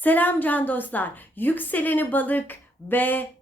Selam can dostlar. Yükseleni balık ve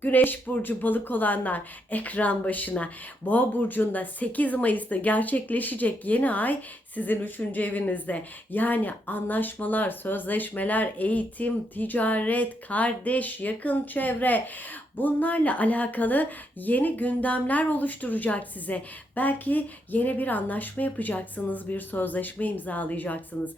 Güneş burcu balık olanlar ekran başına. Boğa burcunda 8 Mayıs'ta gerçekleşecek yeni ay sizin 3. evinizde. Yani anlaşmalar, sözleşmeler, eğitim, ticaret, kardeş, yakın çevre bunlarla alakalı yeni gündemler oluşturacak size. Belki yeni bir anlaşma yapacaksınız, bir sözleşme imzalayacaksınız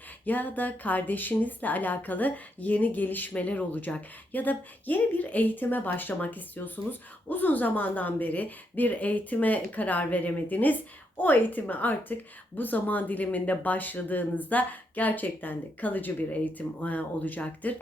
ya da kardeşinizle alakalı yeni gelişmeler olacak ya da yeni bir eğitime başlamak istiyorsunuz. Uzun zamandan beri bir eğitime karar veremediniz. O eğitimi artık bu zaman diliminde başladığınızda gerçekten de kalıcı bir eğitim e, olacaktır.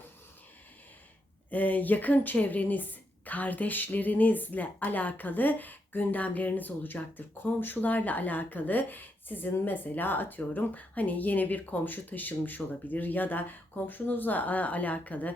Ee, yakın çevreniz, kardeşlerinizle alakalı gündemleriniz olacaktır. Komşularla alakalı sizin mesela atıyorum hani yeni bir komşu taşınmış olabilir ya da komşunuzla alakalı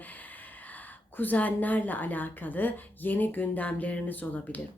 kuzenlerle alakalı yeni gündemleriniz olabilir.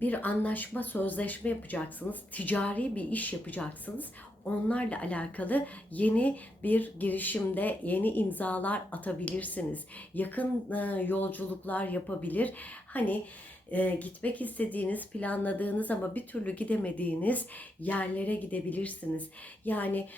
Bir anlaşma, sözleşme yapacaksınız, ticari bir iş yapacaksınız. Onlarla alakalı yeni bir girişimde yeni imzalar atabilirsiniz. Yakın e, yolculuklar yapabilir. Hani e, gitmek istediğiniz, planladığınız ama bir türlü gidemediğiniz yerlere gidebilirsiniz. Yani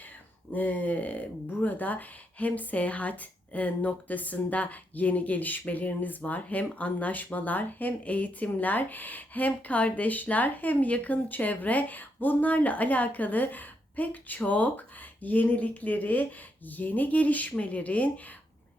e, burada hem seyahat noktasında yeni gelişmeleriniz var. Hem anlaşmalar, hem eğitimler, hem kardeşler, hem yakın çevre bunlarla alakalı pek çok yenilikleri, yeni gelişmelerin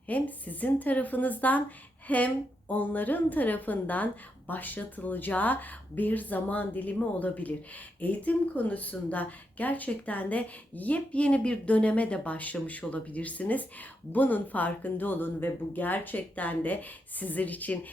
hem sizin tarafınızdan hem onların tarafından başlatılacağı bir zaman dilimi olabilir. Eğitim konusunda gerçekten de yepyeni bir döneme de başlamış olabilirsiniz. Bunun farkında olun ve bu gerçekten de sizler için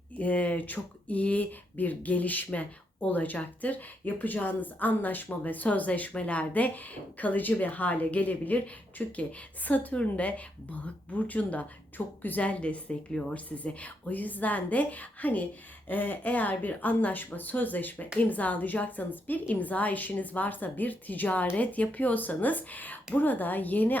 çok iyi bir gelişme olacaktır. Yapacağınız anlaşma ve sözleşmelerde kalıcı bir hale gelebilir. Çünkü Satürn de balık burcunda çok güzel destekliyor sizi. O yüzden de hani e, eğer bir anlaşma, sözleşme imzalayacaksanız, bir imza işiniz varsa, bir ticaret yapıyorsanız burada yeni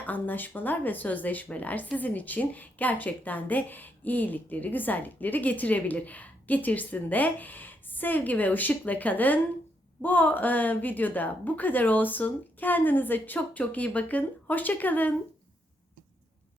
anlaşmalar ve sözleşmeler sizin için gerçekten de iyilikleri, güzellikleri getirebilir. Getirsin de sevgi ve ışıkla kalın. Bu e, videoda bu kadar olsun. Kendinize çok çok iyi bakın. Hoşçakalın.